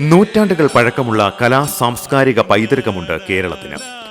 നൂറ്റാണ്ടുകൾ പഴക്കമുള്ള കലാ സാംസ്കാരിക പൈതൃകമുണ്ട് കേരളത്തിന്.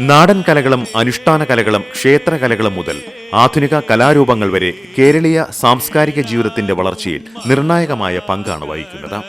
നാടൻ കലകളും അനുഷ്ഠാന കലകളും ക്ഷേത്രകലകളും മുതൽ ആധുനിക കലാരൂപങ്ങൾ വരെ കേരളീയ സാംസ്കാരിക ജീവിതത്തിന്റെ വളർച്ചയിൽ നിർണായകമായ പങ്കാണ് വഹിക്കുന്നത്.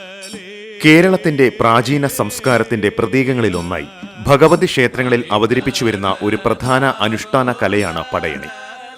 കേരളത്തിന്റെ പ്രാചീന സംസ്കാരത്തിന്റെ പ്രതീകങ്ങളിലൊന്നായി ഭഗവതി ക്ഷേത്രങ്ങളിൽ അവതരിപ്പിച്ചു വരുന്ന ഒരു പ്രധാന അനുഷ്ഠാന കലയാണ് പടയണി.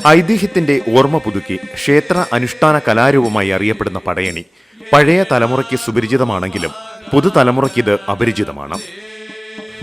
ഐതിഹ്യത്തിന്റെ ഓർമ്മ പുതുക്കി ക്ഷേത്ര അനുഷ്ഠാന കലാരൂപമായി അറിയപ്പെടുന്ന പടയണി പഴയ തലമുറയ്ക്ക് സുപരിചിതമാണെങ്കിലും പുതുതലമുറയ്ക്ക് ഇത് അപരിചിതമാണ്.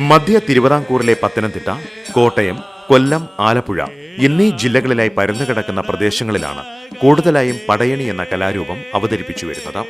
മധ്യ തിരുവിതാംകൂറിലെ പത്തനംതിട്ട കോട്ടയം കൊല്ലം ആലപ്പുഴ എന്നീ ജില്ലകളിലായി പരന്നു കിടക്കുന്ന പ്രദേശങ്ങളിലാണ് കൂടുതലായും പടയണി എന്ന കലാരൂപം അവതരിപ്പിച്ചു വരുന്നത്.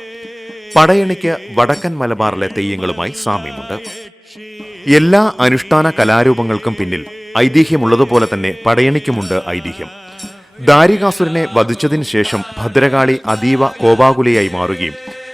പടയണിക്ക് വടക്കൻ മലബാറിലെ തെയ്യങ്ങളുമായി സാമ്യമുണ്ട്. എല്ലാ അനുഷ്ഠാന കലാരൂപങ്ങൾക്കും പിന്നിൽ ഐതിഹ്യമുള്ളതുപോലെ തന്നെ പടയണിക്കുമുണ്ട് ഐതിഹ്യം. ദാരികാസുരനെ വധിച്ചതിന് ശേഷം ഭദ്രകാളി അതീവ കോപാകുലയായി മാറുകയും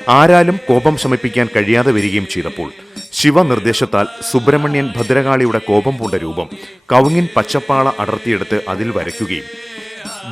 ആരാലും കോപം ശമിപ്പിക്കാൻ കഴിയാതെ വരികയും ചെയ്തപ്പോൾ ശിവനിർദ്ദേശത്താൽ സുബ്രഹ്മണ്യൻ ഭദ്രകാളിയുടെ കോപം പൂണ്ട രൂപം കവുങ്ങിൻ പച്ചപ്പാള അടർത്തിയെടുത്ത് അതിൽ വരയ്ക്കുകയും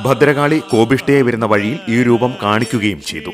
ഭദ്രകാളി കോപിഷ്ടയെ വരുന്ന വഴിയിൽ ഈ രൂപം കാണിക്കുകയും ചെയ്തു.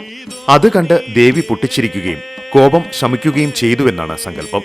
അത് കണ്ട് ദേവി പൊട്ടിച്ചിരിക്കുകയും കോപം ശമിക്കുകയും ചെയ്തുവെന്നാണ് സങ്കല്പം.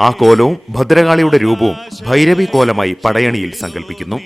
ആ കോലവും ഭദ്രകാളിയുടെ രൂപവും ഭൈരവി കോലമായി പടയണിയിൽ സങ്കല്പിക്കുന്നു.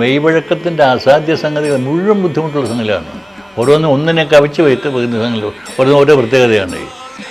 മെയ്വഴക്കത്തിന്റെ അസാധ്യ സംഗതികൾ മുഴുവൻ ബുദ്ധിമുട്ടുള്ള സംഗതിയാണ് ഓരോന്നും ഒന്നിനെ കവിച്ച് വയ്ക്കുന്ന സംഗതി ഓരോന്നും ഓരോ പ്രത്യേകതയാണ്.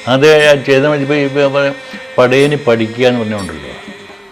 അത് ചെയ്ത ഇപ്പോൾ ഇപ്പോൾ പടയണി പഠിക്കുക എന്ന് പറഞ്ഞുകൊണ്ടല്ലോ.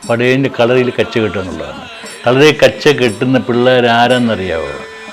പടയണി കളറിൽ കച്ച കെട്ടുക എന്നുള്ളതാണ്. കളറിൽ കച്ച കെട്ടുന്ന പിള്ളേർ ആരാന്നറിയാവോ?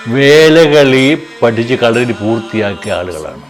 വേലകളി പഠിച്ച് കളറിൽ പൂർത്തിയാക്കിയ ആളുകളാണ്.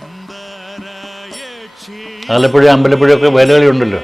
ആലപ്പുഴ അമ്പലപ്പുഴയൊക്കെ വേലകളി ഉണ്ടല്ലോ.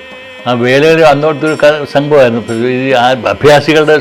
ആ വേലകളി അന്നോടത്തെ ഒരു സംഭവമായിരുന്നു. ഈ അഭ്യാസികളുടെ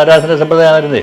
ആരാധന സമ്പ്രദായമായിരുന്നേ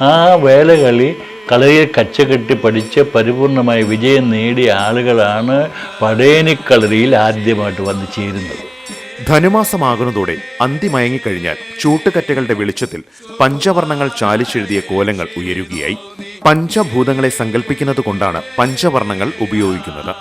ആ വേലകളി കളരിയിൽ കച്ചകെട്ടി പഠിച്ച് പരിപൂർണമായ വിജയം നേടിയ ആളുകളാണ് പടയണിക്കളരിയിൽ ആദ്യമായിട്ട് വന്നു ചേരുന്നത്. ധനുമാസമാകുന്നതോടെ അന്തിമയങ്ങിക്കഴിഞ്ഞാൽ ചൂട്ടുകറ്റകളുടെ വെളിച്ചത്തിൽ പഞ്ചവർണങ്ങൾ ചാലിച്ചെഴുതിയ കോലങ്ങൾ ഉയരുകയായി. പഞ്ചഭൂതങ്ങളെ സങ്കല്പിക്കുന്നത് കൊണ്ടാണ് പഞ്ചവർണങ്ങൾ ഉപയോഗിക്കുന്നത്.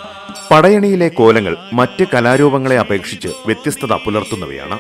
പടയണിയിലെ കോലങ്ങൾ മറ്റ് കലാരൂപങ്ങളെ അപേക്ഷിച്ച് വ്യത്യസ്തത പുലർത്തുന്നവയാണ്.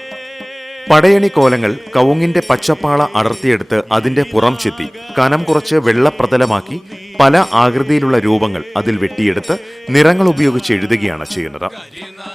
പടയണി കോലങ്ങൾ കവുങ്ങിന്റെ പച്ചപ്പാള അടർത്തിയെടുത്ത് അതിന്റെ പുറം ചെത്തി കനം കുറച്ച് വെള്ളപ്രതലമാക്കി പല ആകൃതിയിലുള്ള രൂപങ്ങൾ അതിൽ വെട്ടിയെടുത്ത് നിറങ്ങൾ ഉപയോഗിച്ച് എഴുതുകയാണ് ചെയ്യുന്നത്.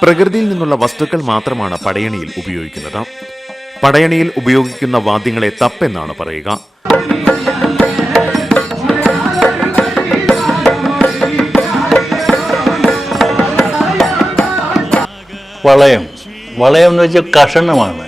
പ്രകൃതിയിൽ നിന്നുള്ള വസ്തുക്കൾ മാത്രമാണ് പടയണിയിൽ ഉപയോഗിക്കുന്നത്. പടയണിയിൽ ഉപയോഗിക്കുന്ന വാദ്യങ്ങളെ തപ്പെന്നാണ് പറയുക. വളയം. വളയം എന്ന് വെച്ചാൽ കഷണമാണ്.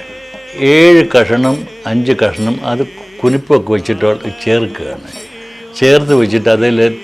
ഏഴ് കഷണം അഞ്ച് കഷണം അത് കുനിപ്പൊക്കെ വെച്ചിട്ട് ചേർക്കുകയാണ്. ചേർത്ത് വെച്ചിട്ട് അതിൽ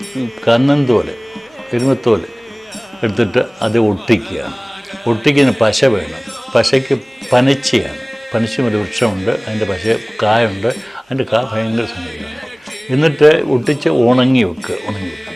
കന്നന്തോൽ എരുമത്തോൽ എടുത്തിട്ട് അത് ഒട്ടിക്കുകയാണ്. ഒട്ടിക്കുന്ന പശ വേണം. പശയ്ക്ക് പനച്ചയാണ്. പനച്ചും ഒരു വൃക്ഷമുണ്ട്. അതിന്റെ പശ കായുണ്ട്. അതിന്റെ കാ ഭയങ്കര സംഗതിയാണ് എന്നിട്ട് ഒട്ടിച്ച് ഉണങ്ങി വെക്കുക ഉണങ്ങി വെക്കുക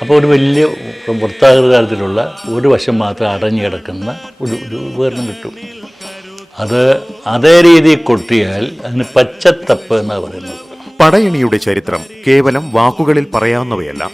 അപ്പോൾ ഒരു വലിയ വൃത്താകൃതാരത്തിലുള്ള ഒരു വശം മാത്രം അടഞ്ഞു കിടക്കുന്ന ഒരു ഒരു ഉപകരണം കിട്ടും. അത് അതേ രീതി കൊട്ടിയാൽ അതിന് പച്ചത്തപ്പ് എന്നാണ് പറയുന്നത്. പടയണിയുടെ ചരിത്രം കേവലം വാക്കുകളിൽ പറയാവുന്നവയല്ല.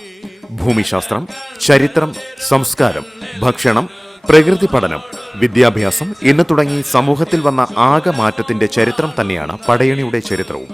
ഭൂമിശാസ്ത്രം ചരിത്രം സംസ്കാരം ഭക്ഷണം പ്രകൃതി പഠനം വിദ്യാഭ്യാസം എന്ന് തുടങ്ങി സമൂഹത്തിൽ വന്ന ആകെ മാറ്റത്തിന്റെ ചരിത്രം തന്നെയാണ് പടയണിയുടെ ചരിത്രവും.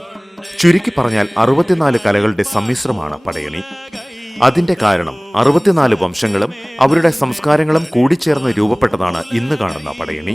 ചുരുക്കി പറഞ്ഞാൽ അറുപത്തിനാല് കലകളുടെ സമ്മിശ്രമാണ് പടയണി. അതിന്റെ കാരണം അറുപത്തിനാല് വംശങ്ങളും അവരുടെ സംസ്കാരങ്ങളും കൂടിച്ചേർന്ന് രൂപപ്പെട്ടതാണ് ഇന്ന് കാണുന്ന പടയണി.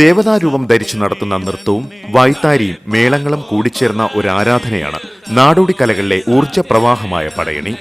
ദേവതാരൂപം ധരിച്ചു നടത്തുന്ന നൃത്തവും വായ്ത്താരിയും മേളങ്ങളും കൂടിച്ചേർന്ന ഒരു ആരാധനയാണ് നാടോടി കലകളിലെ ഊർജ പ്രവാഹമായ പടയണി.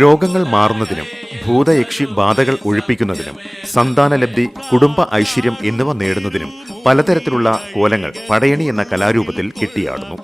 രോഗങ്ങൾ മാറുന്നതിനും ഭൂതയക്ഷി ബാധകൾ ഒഴിപ്പിക്കുന്നതിനും സന്താനലബ്ധി കുടുംബ ഐശ്വര്യം എന്നിവ നേടുന്നതിനും പലതരത്തിലുള്ള കോലങ്ങൾ പടയണി എന്ന കലാരൂപത്തിൽ കെട്ടിയാടുന്നു.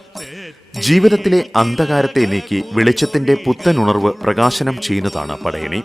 ജീവിതത്തിലെ അന്ധകാരത്തെ നീക്കി വെളിച്ചത്തിന്റെ പുത്തനുണർവ് പ്രകാശനം ചെയ്യുന്നതാണ് പടയണി.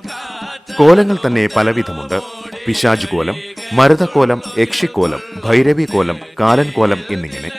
കോലങ്ങൾ തന്നെ പലവിധമുണ്ട്. പിശാജ് കോലം മരുതക്കോലം യക്ഷിക്കോലം ഭൈരവി കോലം കാലൻ കോലം എന്നിങ്ങനെ.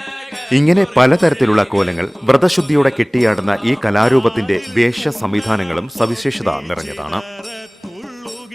ഇങ്ങനെ പലതരത്തിലുള്ള കോലങ്ങൾ വ്രതശുദ്ധിയോടെ കെട്ടിയാടുന്ന ഈ കലാരൂപത്തിന്റെ വേഷ സംവിധാനങ്ങളും സവിശേഷത നിറഞ്ഞതാണ്.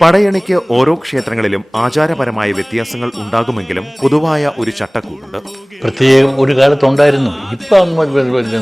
പടയണിക്ക് ഓരോ ക്ഷേത്രങ്ങളിലും ആചാരപരമായ വ്യത്യാസങ്ങൾ ഉണ്ടാകുമെങ്കിലും പൊതുവായ ഒരു ചട്ടക്കൂടുണ്ട്. പ്രത്യേകം ഒരു കാലത്തുണ്ടായിരുന്നു. ഇപ്പം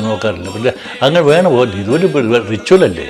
നോക്കാറില്ല. പിന്നെ അങ്ങനെ വേണം ഇതൊരു റിച്വലല്ലേ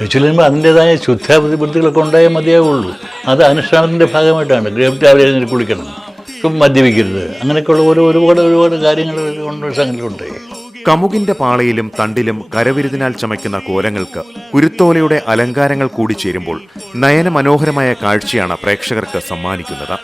റിച്വൽ ചെയ്യുമ്പോൾ അതിന്റെതായ ശുദ്ധാബുദ്ധികളൊക്കെ ഉണ്ടായേ മതിയാവുള്ളൂ. അത് അനുഷ്ഠാനത്തിന്റെ ഭാഗമായിട്ടാണ്. രാവിലെ കുളിക്കണം. മദ്യപിക്കരുത്. അങ്ങനെയൊക്കെയുള്ള ഓരോ ഒരുപാട് ഒരുപാട് കാര്യങ്ങൾ സംഘടനയുണ്ട് കമുകിന്റെ പാളയിലും തണ്ടിലും കരവിരുതിനാൽ ചമയ്ക്കുന്ന കോലങ്ങൾക്ക് കുരുത്തോലയുടെ അലങ്കാരങ്ങൾ കൂടി ചേരുമ്പോൾ നയനമനോഹരമായ കാഴ്ചയാണ് പ്രേക്ഷകർക്ക് സമ്മാനിക്കുന്നത്.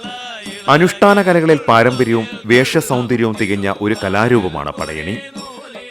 അനുഷ്ഠാന കലകളിൽ പാരമ്പര്യവും വേഷസൗന്ദര്യവും തികഞ്ഞ ഒരു കലാരൂപമാണ് പടയണി.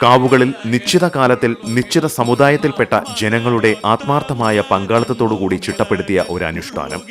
കാവുകളിൽ നിശ്ചിത കാലത്തിൽ നിശ്ചിത സമുദായത്തിൽപ്പെട്ട ജനങ്ങളുടെ ആത്മാർത്ഥമായ പങ്കാളിത്തത്തോടുകൂടി ചിട്ടപ്പെടുത്തിയ ഒരു അനുഷ്ഠാനം.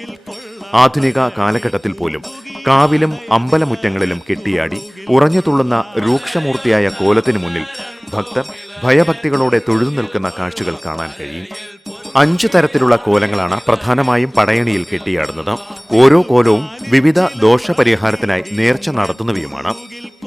ആധുനിക കാലഘട്ടത്തിൽ പോലും കാവിലും അമ്പലമുറ്റങ്ങളിലും കെട്ടിയാടി ഉറഞ്ഞു തുള്ളുന്ന രൂക്ഷമൂർത്തിയായ കോലത്തിനു മുന്നിൽ ഭക്തർ ഭയഭക്തികളോടെ തൊഴുതു നിൽക്കുന്ന കാഴ്ചകൾ കാണാൻ കഴിയും. അഞ്ച് തരത്തിലുള്ള കോലങ്ങളാണ് പ്രധാനമായും പടയണിയിൽ കെട്ടിയാടുന്നത്. ഓരോ കോലവും വിവിധ ദോഷപരിഹാരത്തിനായി നേർച്ച നടത്തുന്നവയുമാണ്.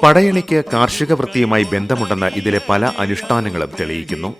പടയണിക്ക് കാർഷിക വൃത്തിയുമായി ബന്ധമുണ്ടെന്ന് ഇതിലെ പല അനുഷ്ഠാനങ്ങളും തെളിയിക്കുന്നു.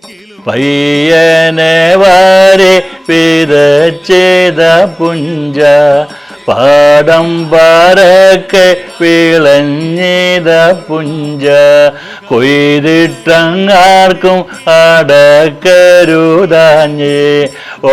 പയ്യനെ പുഞ്ച പാടം പരക്കെ വിളഞ്ഞേത പുഞ്ച കൊയ്തിട്ടങ്ങാർക്കും അടക്കരുതാഞ്ഞേ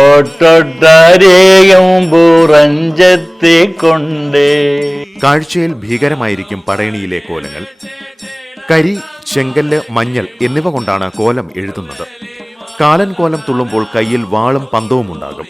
ഒട്ടൊട്ടരെയും പുറഞ്ചെത്തിക്കൊണ്ടേ കാഴ്ചയിൽ ഭീകരമായിരിക്കും പടയണിയിലെ കോലങ്ങൾ. കരി ചെങ്കല്ല് മഞ്ഞൾ എന്നിവ കൊണ്ടാണ് കോലം എഴുതുന്നത്. കാലൻ കോലം തുള്ളുമ്പോൾ കയ്യിൽ വാളും പന്തവും ഉണ്ടാകും.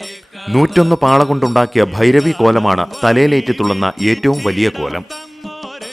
നൂറ്റൊന്ന് പാള കൊണ്ടുണ്ടാക്കിയ ഭൈരവി കോലമാണ് തലയിലേറ്റി തുള്ളുന്ന ഏറ്റവും വലിയ കോലം.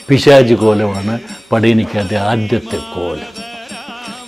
പിശാജ് കോലമാണ് പടയണിക്കകത്തെ ആദ്യത്തെ കോലം.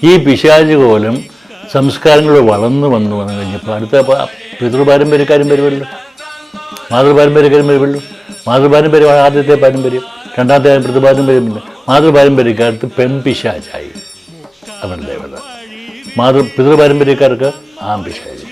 ഈ പിശാജ് കോലം സംസ്കാരങ്ങൾ വളർന്നു വന്നു വന്നു കഴിഞ്ഞപ്പോൾ അടുത്ത പിതൃപാരമ്പര്യക്കാരും വരുമല്ലോ. മാതൃപാരമ്പര്യക്കാരും വരുമല്ലോ മാതൃപാരമ്പര്യമാണ് ആദ്യത്തെ പാരമ്പര്യം രണ്ടാമത്തെ പിതൃപാരമ്പര്യമില്ല മാതൃപാരമ്പര്യക്കാർക്ക് പെൺപിശാചായി അവരുടെ ദേവത. മാതൃ പിതൃപാരമ്പര്യക്കാർക്ക് പിശാചായി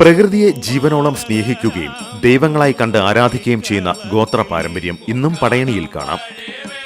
പ്രകൃതിയെ ജീവനോളം സ്നേഹിക്കുകയും ദൈവങ്ങളായി കണ്ട് ആരാധിക്കുകയും ചെയ്യുന്ന ഗോത്ര പാരമ്പര്യം ഇന്നും പടയണിയിൽ കാണാം.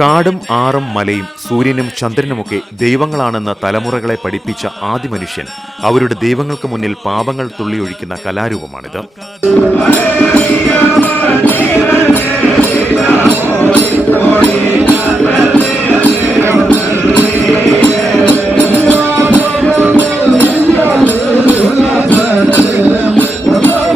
കാടും ആറും മലയും സൂര്യനും ചന്ദ്രനുമൊക്കെ ദൈവങ്ങളാണെന്ന് തലമുറകളെ പഠിപ്പിച്ച ആദ്യ മനുഷ്യൻ. അവരുടെ ദൈവങ്ങൾക്ക് മുന്നിൽ പാപങ്ങൾ തുള്ളിയൊഴിക്കുന്ന കലാരൂപമാണിത്.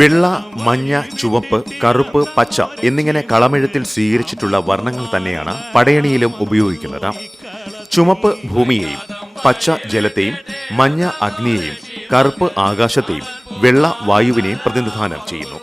വെള്ള മഞ്ഞ ചുവപ്പ് കറുപ്പ് പച്ച എന്നിങ്ങനെ കളമെഴുത്തിൽ സ്വീകരിച്ചിട്ടുള്ള വർണങ്ങൾ തന്നെയാണ് പടയണിയിലും ഉപയോഗിക്കുന്നത്. ചുമപ്പ് ഭൂമിയെയും പച്ച ജലത്തെയും മഞ്ഞ അഗ്നിയെയും കറുപ്പ് ആകാശത്തെയും വെള്ള വായുവിനെയും പ്രതിനിധാനം ചെയ്യുന്നു.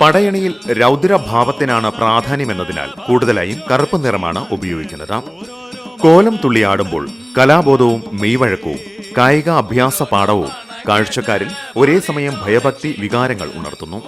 പടയണിയിൽ രൗദ്രഭാവത്തിനാണ് പ്രാധാന്യമെന്നതിനാൽ കൂടുതലായും കറുപ്പ് നിറമാണ് ഉപയോഗിക്കുന്നത്. കോലം തുള്ളിയാടുമ്പോൾ കലാബോധവും മെയ്വഴക്കവും കായിക അഭ്യാസ പാഠവും കാഴ്ചക്കാരിൽ ഒരേ സമയം ഭയഭക്തി വികാരങ്ങൾ ഉണർത്തുന്നു.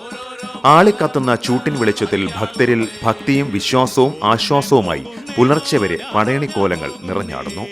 ആളിക്കത്തുന്ന ചൂട്ടിൻ വെളിച്ചത്തിൽ ഭക്തരിൽ ഭക്തിയും വിശ്വാസവും ആശ്വാസവുമായി പുലർച്ചെ വരെ പടയണിക്കോലങ്ങൾ നിറഞ്ഞാടുന്നു.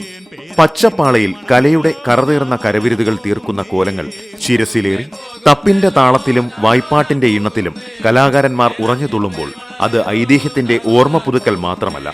പച്ചപ്പാളയിൽ കലയുടെ കറതീർന്ന കരവിരുതുകൾ തീർക്കുന്ന കോലങ്ങൾ ശിരസിലേറി തപ്പിന്റെ താളത്തിലും വായ്പാട്ടിന്റെ ഇണത്തിലും കലാകാരന്മാർ ഉറഞ്ഞു തുള്ളുമ്പോൾ അത് ഐതിഹ്യത്തിന്റെ ഓർമ്മ പുതുക്കൽ മാത്രമല്ല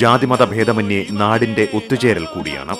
ജാതിമത ഭേദമന്യേ നാടിന്റെ ഒത്തുചേരൽ കൂടിയാണ്.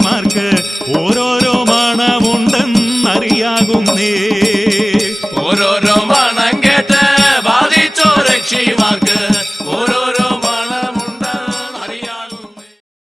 കാലത്തിൽ